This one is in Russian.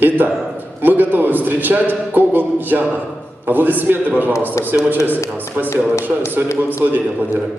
Итак, мы готовы встречать Когун Яна. Аплодисменты, пожалуйста, всем участникам. Спасибо большое. Сегодня будем целый день аплодировать.